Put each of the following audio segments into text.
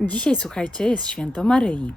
Dzisiaj, słuchajcie, jest święto Maryi.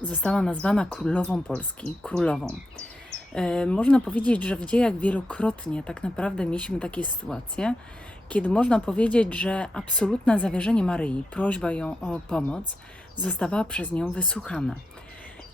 Została nazwana królową Polski, królową. E, można powiedzieć, że w dziejach wielokrotnie tak naprawdę mieliśmy takie sytuacje, kiedy można powiedzieć, że absolutne zawierzenie Maryi, prośba ją o pomoc, zostawała przez nią wysłuchana.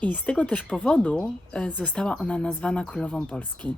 I z tego też powodu e, została ona nazwana królową Polski.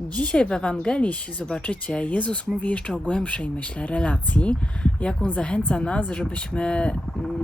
Dzisiaj w Ewangelii, jeśli zobaczycie, Jezus mówi jeszcze o głębszej, myślę, relacji, jaką zachęca nas, żebyśmy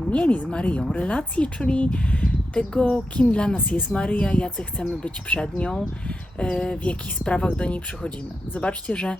mieli z Maryją. Relacji, czyli tego, kim dla nas jest Maryja, jacy chcemy być przed nią, e, w jakich sprawach do niej przychodzimy. Zobaczcie, że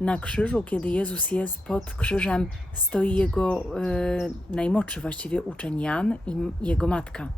na krzyżu, kiedy Jezus jest pod krzyżem, stoi jego e, najmłodszy właściwie uczeń Jan i jego matka.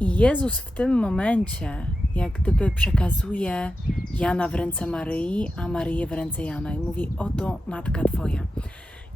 I Jezus w tym momencie, jak gdyby przekazuje Jana w ręce Maryi, a Maryję w ręce Jana i mówi: Oto matka Twoja.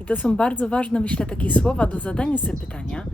I to są bardzo ważne, myślę, takie słowa do zadania sobie pytania,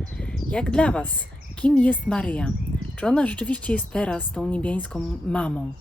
jak dla Was, kim jest Maryja? Czy ona rzeczywiście jest teraz tą niebiańską mamą?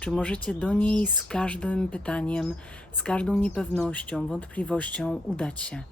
Czy możecie do niej z każdym pytaniem, z każdą niepewnością, wątpliwością udać się?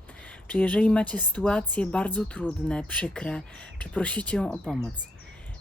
Czy jeżeli macie sytuacje bardzo trudne, przykre, czy prosicie ją o pomoc?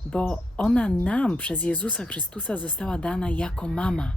Bo ona nam przez Jezusa Chrystusa została dana jako mama,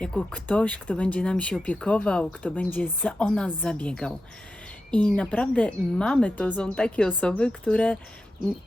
jako ktoś, kto będzie nami się opiekował, kto będzie za, o nas zabiegał. I naprawdę mamy to są takie osoby, które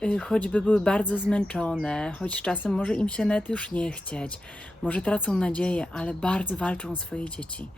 y, choćby były bardzo zmęczone, choć czasem może im się nawet już nie chcieć, może tracą nadzieję, ale bardzo walczą o swoje dzieci.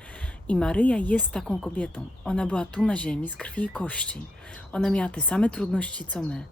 I Maryja jest taką kobietą. Ona była tu na ziemi z krwi i kości. Ona miała te same trudności co my,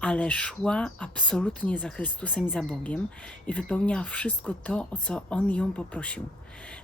ale szła absolutnie za Chrystusem i za Bogiem i wypełniała wszystko to, o co On ją poprosił.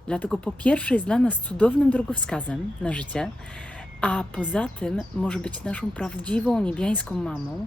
Dlatego po pierwsze jest dla nas cudownym drogowskazem na życie, a poza tym może być naszą prawdziwą niebiańską mamą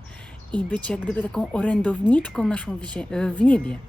i być jak gdyby taką orędowniczką naszą w, w niebie.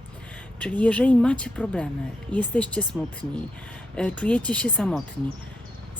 Czyli jeżeli macie problemy, jesteście smutni, e, czujecie się samotni,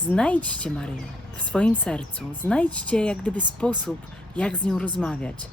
znajdźcie Maryję w swoim sercu, znajdźcie jak gdyby sposób, jak z nią rozmawiać,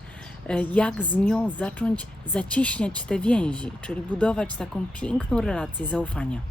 e, jak z nią zacząć zacieśniać te więzi, czyli budować taką piękną relację zaufania.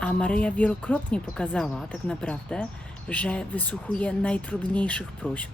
A Maryja wielokrotnie pokazała tak naprawdę, że wysłuchuje najtrudniejszych próśb.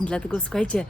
Dlatego słuchajcie,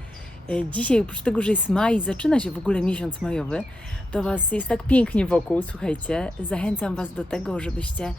dzisiaj oprócz tego, że jest maj, zaczyna się w ogóle miesiąc majowy, to Was jest tak pięknie wokół, słuchajcie. Zachęcam Was do tego, żebyście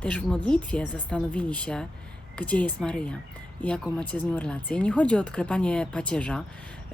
też w modlitwie zastanowili się, gdzie jest Maryja i jaką macie z nią relację. Nie chodzi o odklepanie pacierza,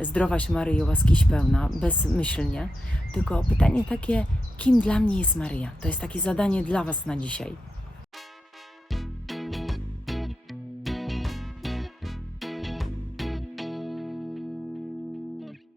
zdrowaś Maryjo, łaskiś pełna, bezmyślnie, tylko pytanie takie, kim dla mnie jest Maryja? To jest takie zadanie dla Was na dzisiaj.